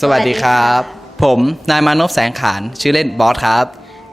สวัสดีครับ ผมนายมานพแสงขานชื่อเล่นบอสครับ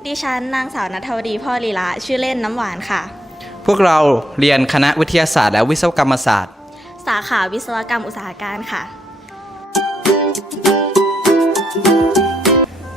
ดิฉันนางสาวนัทวดีพ่อลีละชื่อเล่นน้ำหวานค่ะ พวกเราเรียนคณะวิทยาศาสตร์และวิศวกรรมศาสตร์ สาขาวิศวกรรมอุตสาหการค่ะ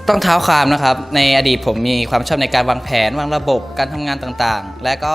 ต้องเท้าความนะครับ ในอดีตผมมีความชอบในการวางแผน วางระบบการทำงานต่างๆ และก็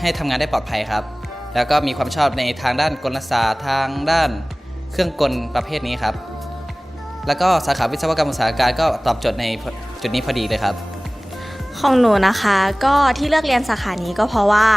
ให้ทำงานได้ปลอดภัยครับ แล้วก็มีความชอบในทางด้านกลศาสตร์ทางด้านเครื่องกลประเภทนี้ครับ แล้วก็สาขาวิศวกรรมอุตสาหการก็ตอบโจทย์ในจุดนี้พอดีเลยครับ ของหนูนะคะก็ที่เลือกเรียนสาขานี้ก็เพราะว่า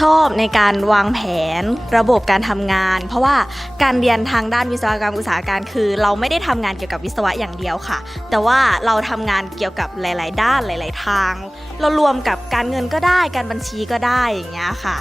ชอบในการวางแผนระบบการทำงาน เพราะว่าการเรียนทางด้านวิศวกรรมอุตสาหการคือ เราไม่ได้ทำงานเกี่ยวกับวิศวะอย่างเดียวค่ะ แต่ว่าเราทำงานเกี่ยวกับหลาย ๆ ด้านหลาย ๆ ทาง เรารวมกับการเงินก็ได้การบัญชีก็ได้อย่างเงี้ยค่ะ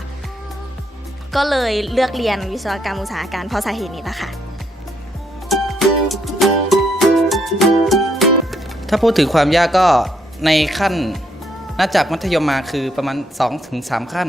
ก็เลยเลือกเรียนวิศวกรรมอุตสาหการเพราะสาเหตุนี้แหละค่ะ ถ้าพูดถึงความยากก็ในขั้นน่าจากมัธยมมาคือประมาณ2-3ถึง3ขั้น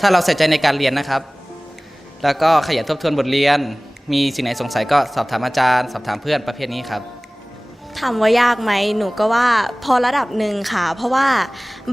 ถ้าเราใส่ใจในการเรียนนะครับ แล้วก็ขยันทบทวนบทเรียน มีสิ่งไหนสงสัยก็สอบถามอาจารย์สอบถามเพื่อนประเภทนี้ครับถามว่ายากไหมหนูก็ว่าพอระดับหนึ่งค่ะ เพราะว่า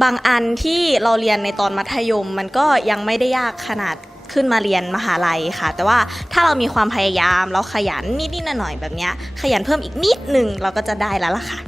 บางอันที่เราเรียนในตอนมัธยม มันก็ยังไม่ได้ยากขนาด ขึ้นมาเรียนมหาลัยค่ะ แต่ว่าถ้าเรามีความพยายามเราขยันนิดๆหน่อยๆแบบเนี้ยขยันเพิ่มอีกนิดหนึ่งเราก็จะได้แล้วล่ะค่ะ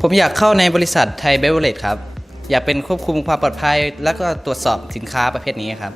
ผมอยากเข้าในบริษัทไทยเบเวอร์เรจครับ อยากเป็นควบคุมความปลอดภัย แล้วก็ตรวจสอบสินค้าประเภทนี้ครับ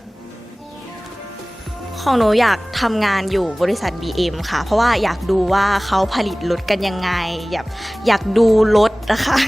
ของหนูอยากทำงานอยู่บริษัท BM ค่ะ เพราะว่าอยากดูว่าเขาผลิตรถกันยังไง อยากอยากดูรถนะคะ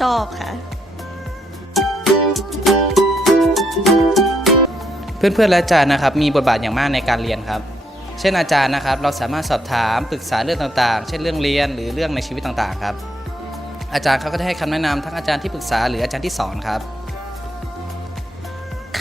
ชอบค่ะ เพื่อนๆและอาจารย์นะครับมีบทบาทอย่างมากในการเรียนครับ เช่นอาจารย์นะครับ เราสามารถสอบถามปรึกษาเรื่องต่างๆ เช่นเรื่องเรียนหรือเรื่องในชีวิตต่างๆ ครับ อาจารย์เขาก็จะให้คำแนะนำทั้งอาจารย์ที่ปรึกษาหรืออาจารย์ที่สอนครับ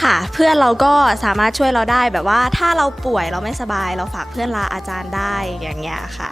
ค่ะ เพื่อนเราก็สามารถช่วยเราได้แบบว่าถ้าเราป่วยเราไม่สบาย เราฝากเพื่อนลาอาจารย์ได้อย่างเงี้ยค่ะ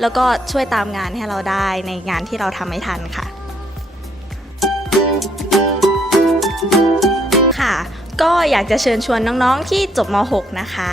แล้วก็ช่วยตามงานให้เราได้ในงานที่เราทำไม่ทันค่ะค่ะ อยากจะเชิญชวนน้องๆที่จบม .6 นะคะ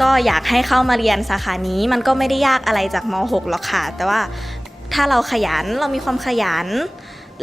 ก็อยากให้เข้ามาเรียนสาขานี้มันก็ไม่ได้ยากอะไรจากม .6 หรอกค่ะ แต่ว่าถ้าเราขยันเรามีความขยัน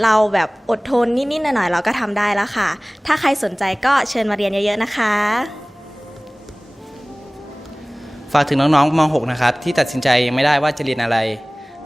เราแบบอดทนนิดๆหน่อยๆเราก็ทำได้แล้วค่ะ ถ้าใครสนใจก็เชิญมาเรียนเยอะๆนะคะฝากถึงน้องๆม .6 นะครับที่ตัดสินใจยังไม่ได้ว่าจะเรียนอะไร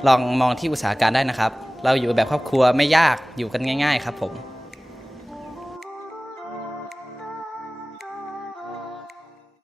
ลองมองที่อุตสาหการได้นะครับ เราอยู่แบบครอบครัวไม่ยากอยู่กันง่าย ๆ ครับผม